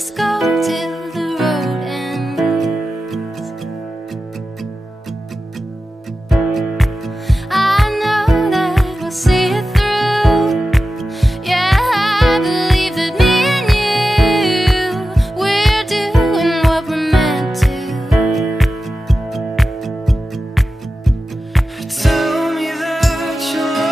sky.